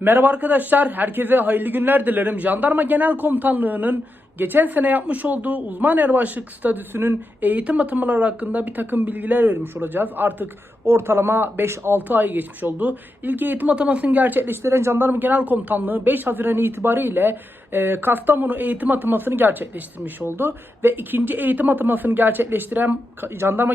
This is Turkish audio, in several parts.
Merhaba arkadaşlar, herkese hayırlı günler dilerim. Jandarma Genel Komutanlığı'nın geçen sene yapmış olduğu uzman erbaşlık statüsünün eğitim atamaları hakkında bir takım bilgiler vermiş olacağız. Artık ortalama 5-6 ay geçmiş oldu. İlk eğitim atamasını gerçekleştiren Jandarma Genel Komutanlığı 5 Haziran itibariyle e, Kastamonu eğitim atamasını gerçekleştirmiş oldu. Ve ikinci eğitim atamasını gerçekleştiren Jandarma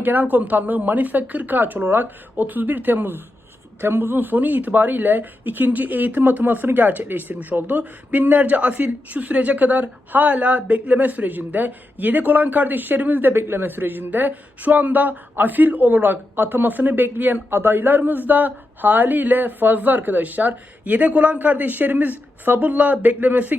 Genel Komutanlığı Manisa Kırkağaç olarak 31 Temmuz Temmuz'un sonu itibariyle ikinci eğitim atamasını gerçekleştirmiş oldu. Binlerce asil şu sürece kadar hala bekleme sürecinde. Yedek olan kardeşlerimiz de bekleme sürecinde. Şu anda asil olarak atamasını bekleyen adaylarımız da haliyle fazla arkadaşlar. Yedek olan kardeşlerimiz sabırla beklemesi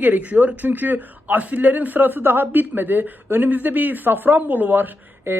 gerekiyor. Çünkü asillerin sırası daha bitmedi. Önümüzde bir Safranbolu var. Ee,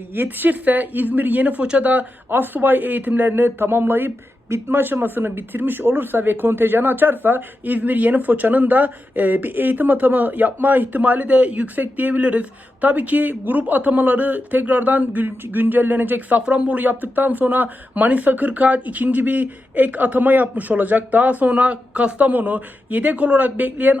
yetişirse İzmir Yeni Foça'da asubay eğitimlerini tamamlayıp bitme aşamasını bitirmiş olursa ve kontenjanı açarsa İzmir Yeni Foça'nın da e, bir eğitim atama yapma ihtimali de yüksek diyebiliriz. Tabii ki grup atamaları tekrardan gün- güncellenecek. Safranbolu yaptıktan sonra Manisa Kırkağaç ikinci bir ek atama yapmış olacak. Daha sonra Kastamonu yedek olarak bekleyen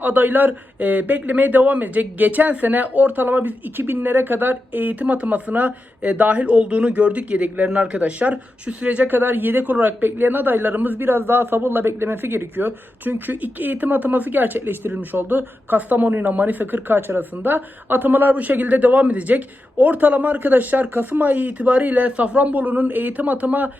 adaylar e, beklemeye devam edecek. Geçen sene ortalama biz 2000'lere kadar eğitim atamasına e, dahil olduğunu gördük yedeklerin arkadaşlar. Şu sürece kadar yedek olarak bekleyen adaylarımız biraz daha sabırla beklemesi gerekiyor. Çünkü ilk eğitim ataması gerçekleştirilmiş oldu. Kastamonu ile Manisa Kırkağaç arasında. Atamalar bu şekilde devam edecek. Ortalama arkadaşlar Kasım ayı itibariyle Safranbolu'nun eğitim atama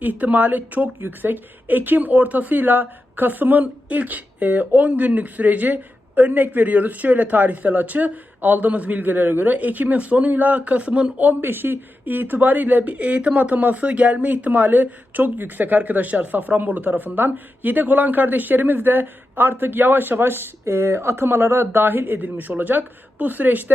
ihtimali çok yüksek. Ekim ortasıyla Kasım'ın ilk e, 10 günlük süreci Örnek veriyoruz şöyle tarihsel açı aldığımız bilgilere göre Ekim'in sonuyla Kasım'ın 15'i itibariyle bir eğitim ataması gelme ihtimali çok yüksek arkadaşlar Safranbolu tarafından. Yedek olan kardeşlerimiz de artık yavaş yavaş e, atamalara dahil edilmiş olacak. Bu süreçte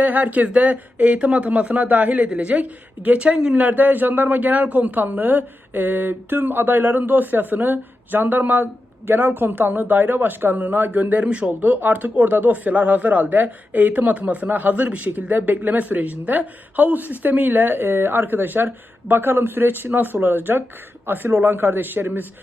herkes de eğitim atamasına dahil edilecek. Geçen günlerde Jandarma Genel Komutanlığı e, tüm adayların dosyasını Jandarma Genel Komutanlığı Daire Başkanlığı'na göndermiş oldu. Artık orada dosyalar hazır halde eğitim atamasına hazır bir şekilde bekleme sürecinde. Havuz sistemiyle e, arkadaşlar bakalım süreç nasıl olacak. Asil olan kardeşlerimiz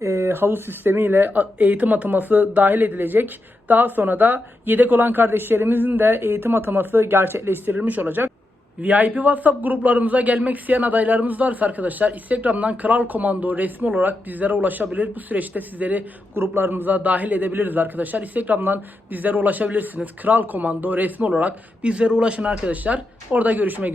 e, havuz sistemiyle eğitim ataması dahil edilecek. Daha sonra da yedek olan kardeşlerimizin de eğitim ataması gerçekleştirilmiş olacak. VIP WhatsApp gruplarımıza gelmek isteyen adaylarımız varsa arkadaşlar Instagram'dan Kral Komando resmi olarak bizlere ulaşabilir. Bu süreçte sizleri gruplarımıza dahil edebiliriz arkadaşlar. Instagram'dan bizlere ulaşabilirsiniz. Kral Komando resmi olarak bizlere ulaşın arkadaşlar. Orada görüşmek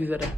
üzere.